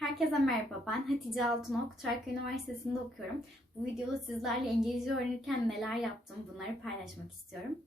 Herkese merhaba. Ben Hatice Altınok. Çarkı Üniversitesi'nde okuyorum. Bu videoda sizlerle İngilizce öğrenirken neler yaptım bunları paylaşmak istiyorum.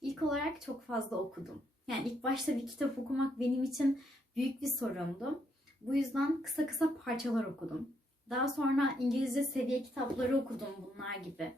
İlk olarak çok fazla okudum. Yani ilk başta bir kitap okumak benim için büyük bir sorundu. Bu yüzden kısa kısa parçalar okudum. Daha sonra İngilizce seviye kitapları okudum bunlar gibi.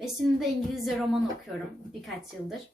Ve şimdi de İngilizce roman okuyorum birkaç yıldır.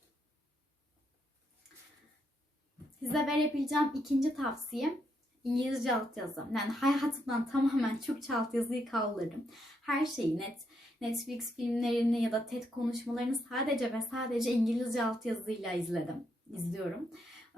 Size verebileceğim ikinci tavsiye İngilizce altyazı. Yani hayatımdan tamamen Türkçe altyazıyı kaldırdım. Her şeyi net Netflix filmlerini ya da TED konuşmalarını sadece ve sadece İngilizce altyazıyla izledim. izliyorum.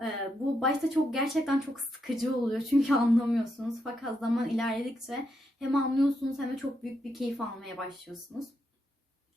Ee, bu başta çok gerçekten çok sıkıcı oluyor çünkü anlamıyorsunuz. Fakat zaman ilerledikçe hem anlıyorsunuz hem de çok büyük bir keyif almaya başlıyorsunuz.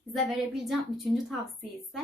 Size verebileceğim üçüncü tavsiye ise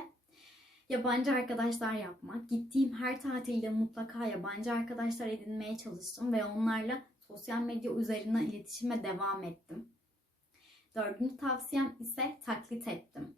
yabancı arkadaşlar yapmak. Gittiğim her tatilde mutlaka yabancı arkadaşlar edinmeye çalıştım ve onlarla sosyal medya üzerinden iletişime devam ettim. Dördüncü tavsiyem ise taklit ettim.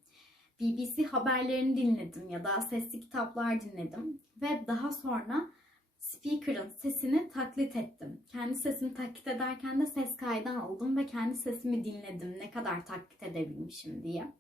BBC haberlerini dinledim ya da sesli kitaplar dinledim ve daha sonra speaker'ın sesini taklit ettim. Kendi sesimi taklit ederken de ses kaydı aldım ve kendi sesimi dinledim. Ne kadar taklit edebilmişim diye.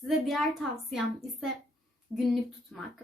Size diğer tavsiyem ise günlük tutmak.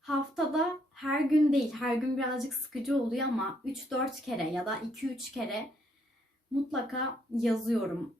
Haftada her gün değil, her gün birazcık sıkıcı oluyor ama 3-4 kere ya da 2-3 kere mutlaka yazıyorum.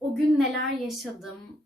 O gün neler yaşadım,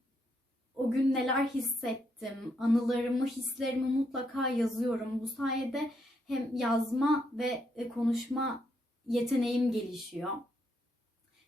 o gün neler hissettim, anılarımı, hislerimi mutlaka yazıyorum. Bu sayede hem yazma ve e, konuşma yeteneğim gelişiyor.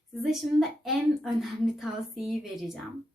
Size şimdi en önemli tavsiyeyi vereceğim.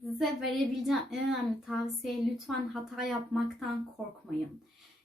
Size verebileceğim en önemli tavsiye lütfen hata yapmaktan korkmayın.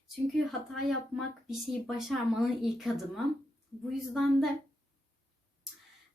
Çünkü hata yapmak bir şeyi başarmanın ilk adımı. Bu yüzden de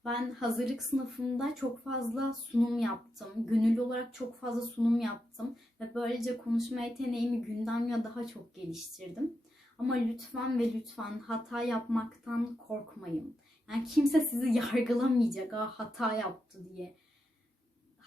ben hazırlık sınıfında çok fazla sunum yaptım. Gönüllü olarak çok fazla sunum yaptım. Ve böylece konuşma yeteneğimi günden daha çok geliştirdim. Ama lütfen ve lütfen hata yapmaktan korkmayın. Yani kimse sizi yargılamayacak ha hata yaptı diye.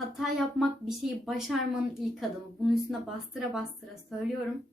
Hata yapmak bir şeyi başarmanın ilk adımı. Bunun üstüne bastıra bastıra söylüyorum.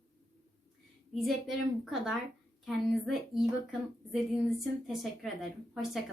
Diyeceklerim bu kadar. Kendinize iyi bakın. İzlediğiniz için teşekkür ederim. Hoşçakalın.